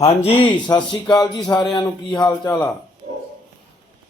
ਹਾਂਜੀ, ਸਤਿ ਸ਼੍ਰੀ ਅਕਾਲ ਜੀ ਸਾਰਿਆਂ ਨੂੰ, ਕੀ ਹਾਲ ਚਾਲ ਆ?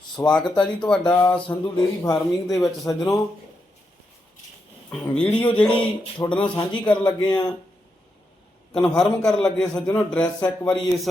ਸਵਾਗਤ ਹੈ ਜੀ ਤੁਹਾਡਾ ਸੰਧੂ ਡੇਰੀ ਫਾਰਮਿੰਗ ਦੇ ਵਿੱਚ ਸੱਜਣੋ। ਵੀਡੀਓ ਜਿਹੜੀ ਤੁਹਾਡੇ ਨਾਲ ਸਾਂਝੀ ਕਰਨ ਲੱਗੇ ਆ, ਕਨਫਰਮ ਕਰਨ ਲੱਗੇ ਸੱਜਣੋ, ਐਡਰੈਸ ਇੱਕ ਵਾਰੀ ਇਸ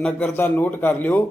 ਨਗਰ ਦਾ ਨੋਟ ਕਰ ਲਿਓ।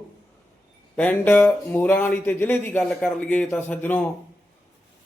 ਪਿੰਡ ਮੋਰਾਂ ਵਾਲੀ ਤੇ ਜ਼ਿਲ੍ਹੇ ਦੀ ਗੱਲ ਕਰ ਲਈਏ ਤਾਂ ਸੱਜਣੋ,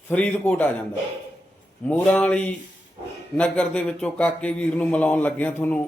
ਫਰੀਦਕੋਟ ਆ ਜਾਂਦਾ। ਮੂਰਾਂ ਵਾਲੀ ਨਗਰ ਦੇ ਵਿੱਚੋਂ ਕਾਕੇ ਵੀਰ ਨੂੰ ਮਿਲਾਉਣ ਲੱਗਿਆ ਤੁਹਾਨੂੰ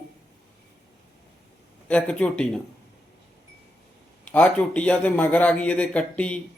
ਇੱਕ ਝੋਟੀ ਨਾ। ਆ ਝੋਟੀ ਆ ਤੇ ਮਗਰ ਆ ਗਈ, ਇਹਦੇ ਕੱਟੀ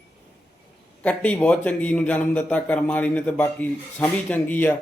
ਕੱਟੀ ਬਹੁਤ ਚੰਗੀ ਨੂੰ ਜਨਮ ਦਿੱਤਾ, ਕਰਮਾਂ ਵਾਲੀ ਨੇ ਤੇ ਬਾਕੀ ਸੰਭੀ ਚੰਗੀ ਆ।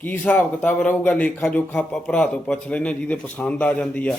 ਕੀ ਹਿਸਾਬ ਕਿਤਾਬ ਰਹੂਗਾ, ਲੇਖਾ ਜੋਖਾ ਆਪਾਂ ਭਰਾ ਤੋਂ ਪੁੱਛ ਲੈਨੇ ਜਿਹਦੇ ਪਸੰਦ ਆ ਜਾਂਦੀ ਆ।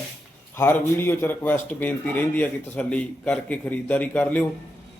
ਹਰ ਵੀਡੀਓ 'ਚ ਰਿਕਵੈਸਟ ਬੇਨਤੀ ਰਹਿੰਦੀ ਆ ਕਿ ਤਸੱਲੀ ਕਰਕੇ ਖਰੀਦਦਾਰੀ ਕਰ ਲਿਓ।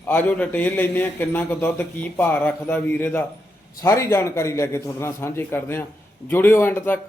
ਆਜੋ ਡਿਟੇਲ ਲੈਨੇ ਆ ਕਿੰਨਾ ਕੁ ਦੁੱਧ, ਕੀ ਭਾਅ ਰੱਖਦਾ ਵੀਰੇ ਦਾ। ਸਾਰੀ ਜਾਣਕਾਰੀ ਲੈ ਕੇ ਤੁਹਾਡੇ ਨਾਲ ਸਾਂਝੇ ਕਰਦੇ ਆ ਜੁੜਿਓ ਐਂਡ ਤੱਕ,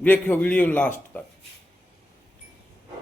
ਵੇਖਿਓ ਵੀਡੀਓ ਲਾਸਟ ਤੱਕ।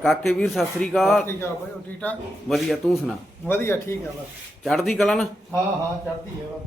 ਕਾਕੇ ਵੀਰ ਸਤਿ ਸ੍ਰੀ ਅਕਾਲ। ਠੀਕ ਆ ਭਾਈ ਉਹ ਠੀਕ ਠਾਕ? ਵਧੀਆ ਤੂੰ ਸੁਣਾ? ਵਧੀਆ ਠੀਕ ਆ ਬਸ। ਚੜ੍ਹਦੀ ਕਲਾ ਨਾ? ਹਾਂ ਹਾਂ ਚੜਦੀ ਹੈ ਬਸ।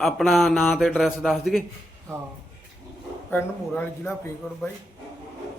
ਆਪਣਾ ਨਾਂ ਤੇ ਐਡਰੈਸ ਦੱਸ ਦਈਏ। ਹਾਂ ਪਿੰਡ ਮੂਰਾ ਵਾਲੀ ਜ਼ਿਲ੍ਹਾ ਫਰੀਦਕੋਟ ਬਾਈ।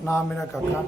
ਨਾਮ ਮੇਰਾ ਕਾਕਾ।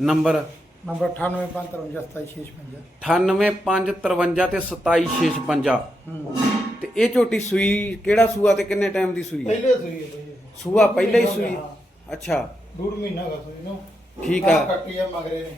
ਨੰਬਰ? ਨੰਬਰ 9853577655 98553 ਤੇ 27656 ਹੂੰ। ਤੇ ਇਹ ਝੋਟੀ ਸੂਈ ਕਿਹੜਾ ਸੂਆ ਤੇ ਕਿੰਨੇ ਟਾਈਮ ਦੀ ਸੂਈ ਹੈ? ਪਹਿਲੇ ਸੂਈ ਹੈ ਬਾਈ। ਇਹ। ਸੂਆ ਪਹਿਲਾਂ ਹੀ ਸੂਈ। ਅੱਛਾ। ਡੂਢ ਮਹੀਨਾ ਦਾ ਸੂਈ ਨੂੰ। ਠੀਕ ਆ। ਕੱਟੀ ਆ ਮਗਰੇ। ਨੇ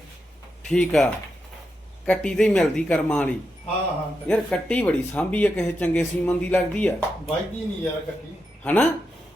ਠੀਕ ਆ। ਕੱਟੀ ਤੇ ਹੀ ਮਿਲਦੀ ਕਰਮਾਂ ਵਾਲੀ। ਹਾਂ ਹਾਂ ਯਾਰ ਕੱਟੀ ਬੜੀ ਸਾਂਭੀ ਆ ਕਿਸੇ ਚੰਗੇ ਸੀਮਨ ਦੀ ਲੱਗਦੀ ਆ। ਬਾਈ ਦੀ ਨਹੀਂ ਯਾਰ ਕੱਟੀ। ਹਨਾ?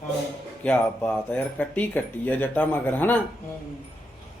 ਹਾਂ। ਕੀ ਬਾਤ ਆ ਯਾਰ ਕੱਟੀ ਕੱਟੀ ਆ ਜੱਟਾ ਮਗਰ ਹਨਾ?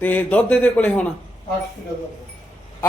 ਤੇ ਦੁੱਧ ਇਹਦੇ ਕੋਲੇ ਹੁਣ? 8 ਕਿਲੋ ਦਾ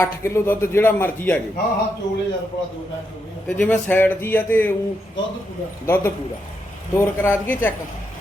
8 ਕਿਲੋ ਦੁੱਧ ਜਿਹੜਾ ਮਰਜ਼ੀ ਆ ਜੇ। ਹਾਂ ਹਾਂ ਚੋਲੇ ਯਾਰ ਕੋਲ ਦੋ ਟਾਈਮ ਚੋਲੇ ਤੇ ਜਿਵੇਂ ਸਾਈਡ ਦੀ ਆ ਤੇ ਊਂ ਦੁੱਧ ਪੂਰਾ। ਦੁੱਧ ਪੂਰਾ। ਤੋਰ ਕਰਾ ਦਈਏ ਚੈੱਕ?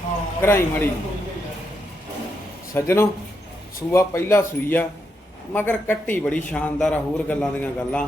ਹਾਂ। ਕਰਾਈ ਮਾੜੀ ਜਿਹੀ। ਸੱਜਣੋ ਸੂਆ ਪਹਿਲਾ ਸੂਈ ਆ, ਮਗਰ ਕੱਟੀ ਬੜੀ ਸ਼ਾਨਦਾਰ ਆ ਹੋਰ ਗੱਲਾਂ ਦੀਆਂ ਗੱਲਾਂ।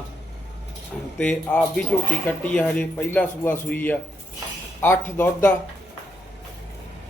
ਤੇ ਆਪ ਵੀ ਝੋਟੀ ਕੱਟੀ ਆ ਹਜੇ, ਪਹਿਲਾ ਸੂਆ ਸੂਈ ਆ। 8 ਦੁੱਧ ਆ।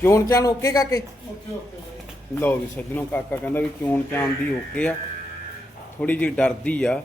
ਚੋਣ ਚਾਣ ਓਕੇ ਕਾਕੇ? ਲਓ ਵੀ ਸੱਜਣੋ ਕਾਕਾ ਕਹਿੰਦਾ ਵੀ ਚੋਣ ਚਾਣ ਦੀ ਓਕੇ ਆ। ਥੋੜੀ ਜਿਹੀ ਡਰਦੀ ਆ,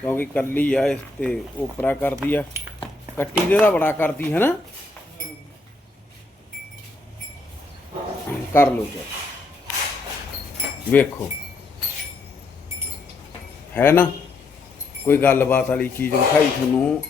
ਕਿਉਂਕਿ ਕੱਲੀ ਆ ਇਸ ਤੇ ਉਪਰਾ ਕਰਦੀ ਆ। ਕੱਟੀ ਦੇ ਦਾ ਬੜਾ ਕਰਦੀ ਹੈ ਨਾ ਕਰ ਲੋ ਜੀ ਵੇਖੋ। ਹੈ ਨਾ? ਕੋਈ ਗੱਲਬਾਤ ਵਾਲੀ ਚੀਜ਼ ਵਿਖਾਈ ਤੁਹਾਨੂੰ।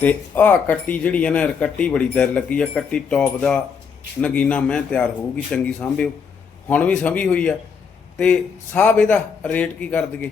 ਤੇ ਆਹ ਕੱਟੀ ਜਿਹੜੀ ਹੈ ਨਾ ਕੱਟੀ ਬੜੀ ਦਰ ਲੱਗੀ ਆ। ਕੱਟੀ ਟੌਪ ਦਾ ਨਗੀਨਾ ਮੈਂ ਤਿਆਰ ਹੋਊਗੀ ਚੰਗੀ ਸਾਂਭਿਓ। ਹੁਣ ਵੀ ਸੰਭੀ ਹੋਈ ਆ। ਤੇ ਸਾਹਿਬ ਇਹਦਾ ਰੇਟ ਕੀ ਕਰ ਦਈਏ?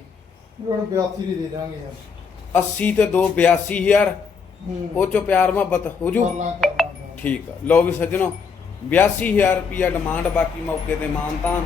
ਹੁਣ 82 ਦੀ ਦੇ ਦਾਂਗੇ ਯਾਰ। 80 ਤੇ 2 82000 ਹੂੰ। ਉਹ ਚੋਂ ਪਿਆਰ ਮੁਹੱਬਤ ਹੋ ਜੂ? ਠੀਕ ਆ। ਲਓ ਵੀ ਸੱਜਣੋ 82000 ਰੁਪਿਆ ਡਿਮਾਂਡ ਬਾਕੀ ਮੌਕੇ ਤੇ ਮਾਨਤਾਨ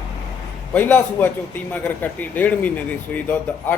ਪਹਿਲਾ ਸੂਆ ਝੋਟੀ ਮਗਰ ਕੱਟੀ ਡੇਢ ਮਹੀਨੇ ਦੀ ਸੂਈ ਦੁੱਧ 8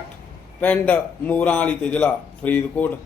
ਪਿੰਡ ਮੂਰਾਂ ਵਾਲੀ ਤੇ ਜ਼ਿਲ੍ਹਾ ਫਰੀਦਕੋਟ।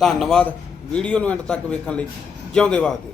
ਧੰਨਵਾਦ। ਵੀਡੀਓ ਨੂੰ ਐਂਡ ਤੱਕ ਵੇਖਣ ਲਈ ਜਿਉਂਦੇ ਵਾਸਤੇ